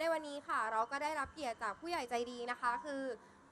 ในวันนี้ค่ะ เราก็ได้รับเกียรติจากผู้ใหญ่ใจดีนะคะ คือ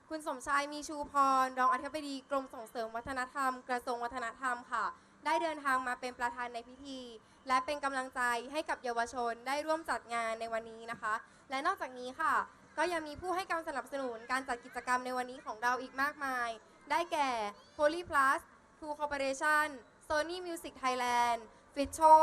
คุณสมชายมีชูพร รองอธิบดีกรมส่งเสริมวัฒนธรรม กระทรวงวัฒนธรรมค่ะ ได้เดินทางมาเป็นประธานในพิธี และเป็นกำลังใจให้กับเยาวชนได้ร่วมจัดงานในวันนี้นะคะ และนอกจากนี้ค่ะ ก็ยังมีผู้ให้การสนับสนุนการจัดกิจกรรมในวันนี้ของเราอีกมากมาย ได้แก่ Poly Plus True Corporation Sony Music Thailand f i t c h o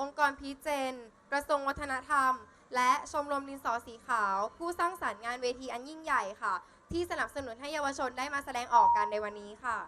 องค์กรพีเจน กระทรวงวัฒนธรรม และชมรมดินสอสีขาว ผู้สร้างสรรค์งานเวทีอันยิ่งใหญ่ค่ะ ที่สนับสนุนให้เยาวชนได้มาแสดงออกกันในวันนี้ค่ะ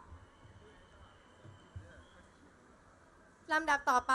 ลำดับต่อไป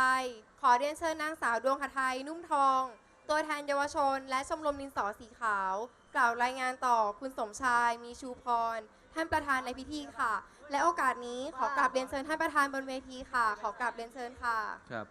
ขอเรียนเชิญนางสาวดวงหทัยนุ่มทอง ตัวแทนเยาวชน และชมรมดินสอสีขาว กล่าวรายงานต่อคุณสมชาย มีชูพร ท่านประธานในพิธีค่ะ และโอกาสนี้ขอกราบเรียนเชิญท่านประธานบนเวทีค่ะ ขอกราบเรียนเชิญค่ะ ครับ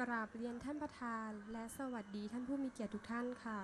กราบเรียนท่านประธานและสวัสดีท่านผู้มีเกียรติทุกท่านค่ะ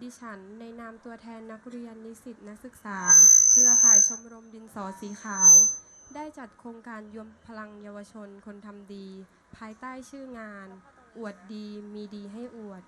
ดิฉันในนามตัวแทนนักเรียนนิสิตนักศึกษา เครือข่ายชมรมดินสอสีขาว ได้จัดโครงการยมพลังเยาวชนคนทำดี ภายใต้ชื่องาน อวดดีมีดีให้อวด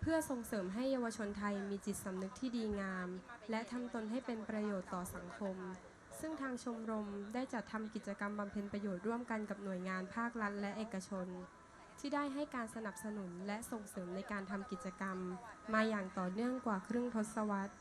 เพื่อส่งเสริมให้เยาวชนไทยมีจิตสำนึกที่ดีงาม และทำตนให้เป็นประโยชน์ต่อสังคม ซึ่งทางชมรมได้จัดทำกิจกรรมบำเพ็ญประโยชน์ร่วมกันกับหน่วยงานภาครัฐและเอกชน ที่ได้ให้การสนับสนุนและส่งเสริมในการทำกิจกรรม มาอย่างต่อเนื่องกว่าครึ่งทศวรรษ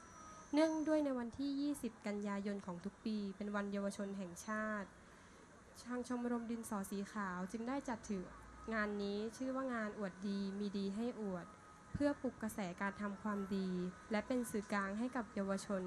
เนื่องด้วยในวันที่ 20 กันยายนของทุกปี เป็นวันเยาวชนแห่งชาติ ทางชมรมดินสอสีขาวจึงได้จัดถืองานนี้ชื่อว่างานอวดดีมีดีให้อวด เพื่อปลุกกระแสการทำความดี และเป็นสื่อกลางให้กับเยาวชน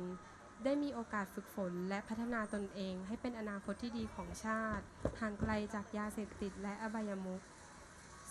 ได้มีโอกาสฝึกฝนและพัฒนาตนเอง ให้เป็นอนาคตที่ดีของชาติ ห่างไกลจากยาเสพติดและอบายมุข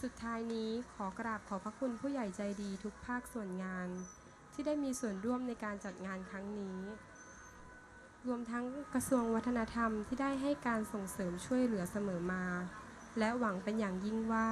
สุดท้ายนี้ขอกราบขอบพระคุณผู้ใหญ่ใจดีทุกภาคส่วนงาน ที่ได้มีส่วนร่วมในการจัดงานครั้งนี้ รวมทั้งกระทรวงวัฒนธรรมที่ได้ให้การส่งเสริมช่วยเหลือเสมอมา และหวังเป็นอย่างยิ่งว่า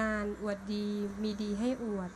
งานอวดดีมีดีให้อวด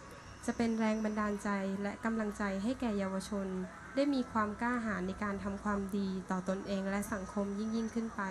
จะเป็นแรงบันดาลใจและกำลังใจให้แก่เยาวชน ได้มีความกล้าหาญในการทำความดีต่อตนเองและสังคมยิ่งยิ่งขึ้นไป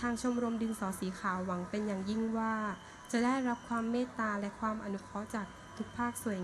ทางชมรมดินสอสีขาวหวังเป็นอย่างยิ่งว่า จะได้รับความเมตตาและความอนุเคราะห์จากทุกภาคส่วน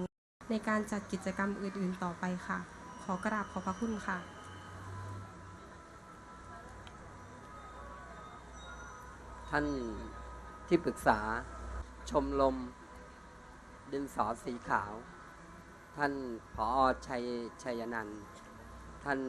ในการจัดกิจกรรมอื่น ๆ ต่อไปค่ะ ขอกราบขอบพระคุณค่ะ ท่านที่ปรึกษาชมรมดินสอสีขาว ท่านผอชัยชัยนันท์ท่าน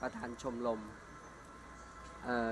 ประธานชมรมเอ่อ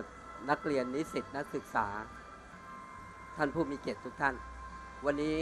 นักเรียนนิสิตนักศึกษา ท่านผู้มีเกียรติทุกท่าน วันนี้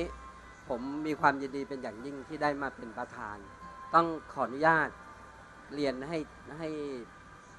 ผมมีความยินดีเป็นอย่างยิ่งที่ได้มาเป็นประธาน ต้องขออนุญาตเรียนให้ให้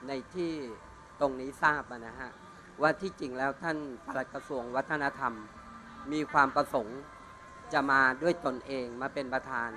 ในที่ตรงนี้ทราบนะฮะว่าที่จริงแล้วท่านปลัดกระทรวงวัฒนธรรม มีความประสงค์จะมาด้วยตนเองมาเป็นประธาน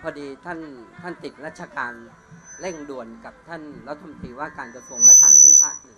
พอดีท่านท่านติดราชการเร่งด่วนกับท่านรัฐมนตรีว่าการกระทรวงวัฒนธรรมที่ภาคเหนือ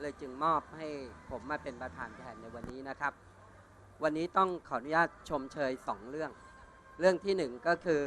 เลยจึงมอบให้ผมมาเป็นประธานแทนในวันนี้นะครับ วันนี้ต้องขออนุญาตชมเชยสองเรื่อง เรื่องที่หนึ่งก็คือ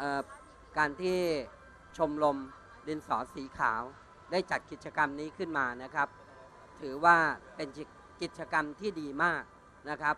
ออการที่ชมรมดินสอสีขาว ได้จัดกิจกรรมนี้ขึ้นมานะครับ ถือว่าเป็นกิจกรรมที่ดีมากนะครับ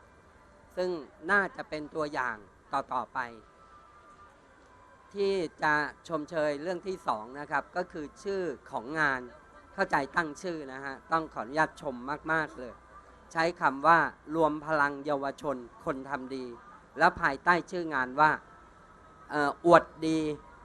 ซึ่งน่าจะเป็นตัวอย่างต่อๆไป ที่จะชมเชยเรื่องที่สองนะครับก็คือชื่อของงาน เข้าใจตั้งชื่อนะฮะ ต้องขออนุญาตชมมาก ๆ เลย ใช้คำว่ารวมพลังเยาวชนคนทำดี แล้วภายใต้ชื่องานว่าอออวดดี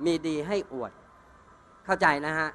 มีดีให้อวด เข้าใจนะฮะ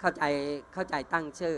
เข้าใจเข้าใจตั้งชื่อ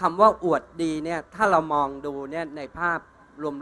คำว่าอวดดีเนี่ยถ้าเรามองดูเนี่ยในภาพ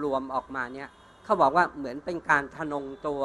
รวมๆออกมาเนี่ยเขาบอกว่าเหมือนเป็นการทะนงตัว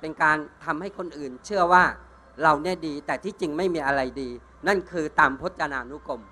เป็นการทำให้คนอื่น เชื่อว่าเราเนี่ยดีแต่ที่จริงไม่มีอะไรดี นั่นคือตามพจนานุกรม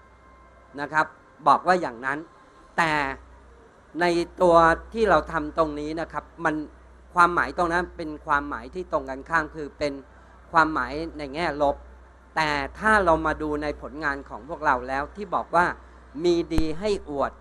นะครับ บอกว่าอย่างนั้น แต่ในตัวที่เราทำตรงนี้นะครับ มันความหมายตรงนั้นเป็นความหมายที่ตรงกันข้ามคือเป็นความหมายในแง่ลบ แต่ถ้าเรามาดูในผลงานของพวกเราแล้วที่บอกว่ามีดีให้อวด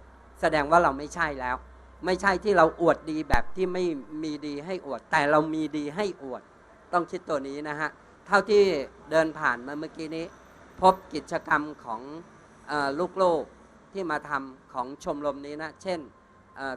แสดงว่าเราไม่ใช่แล้ว ไม่ใช่ที่เราอวดดีแบบที่ไม่มีดีให้อวด แต่เรามีดีให้อวด ต้องคิดตัวนี้นะฮะ เท่าที่เดินผ่านมาเมื่อกี้นี้ พบกิจกรรมของเออลูกที่มาทำของชมรมนี้นะ เช่น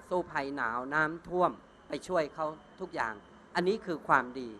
สู้ภัยหนาวน้ำท่วมไปช่วยเขาทุกอย่าง อันนี้คือความดี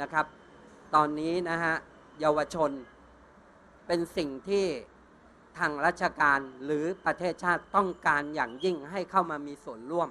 นะครับ ตอนนี้นะฮะเยาวชนเป็นสิ่งที่ทางราชการหรือประเทศชาติต้องการอย่างยิ่งให้เข้ามามีส่วนร่วม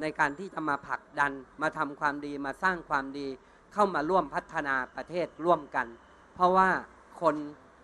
ในการที่จะมาผลักดันมาทำความดีมาสร้างความดีเข้ามาร่วมพัฒนาประเทศร่วมกัน เพราะว่าคน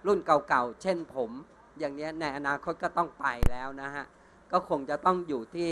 รุ่นเก่าๆ เช่นผม อย่างนี้ในอนาคตก็ต้องไปแล้วนะฮะ ก็คงจะต้องอยู่ที่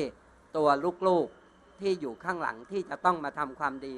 ตัวลูกๆที่อยู่ข้างหลังที่จะต้องมาทำความดี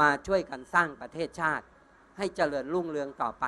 มาช่วยกันสร้างประเทศชาติ ให้เจริญรุ่งเรืองต่อไป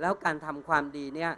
แล้วการทำความดีเนี่ย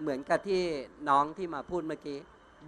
เหมือนกับที่น้องที่มาพูดเมื่อกี้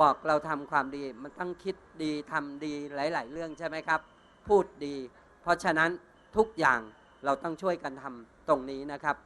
บอกเราทำความดีมันต้องคิดดีทำดีหลาย ๆ เรื่องใช่ไหมครับ พูดดี เพราะฉะนั้นทุกอย่างเราต้องช่วยกันทำตรงนี้นะครับ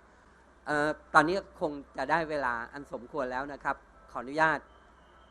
ตอนนี้คงจะได้เวลาอันสมควรแล้วนะครับ ขออนุญาต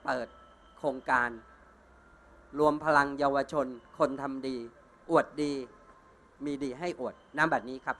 เปิดโครงการ รวมพลังเยาวชน คนทำดี อวดดี มีดีให้อวดน้ำบัดนี้ครับ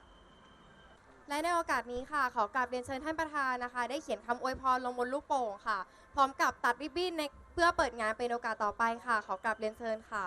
และในโอกาสนี้ค่ะ ขอกราบเรียนเชิญท่านประธานนะคะ ได้เขียนคำอวยพรลงบนลูกโป่งค่ะ พร้อมกับตัดริบบิ้นในเพื่อเปิดงานเป็นโอกาสต่อไปค่ะ ขอกราบเรียนเชิญค่ะ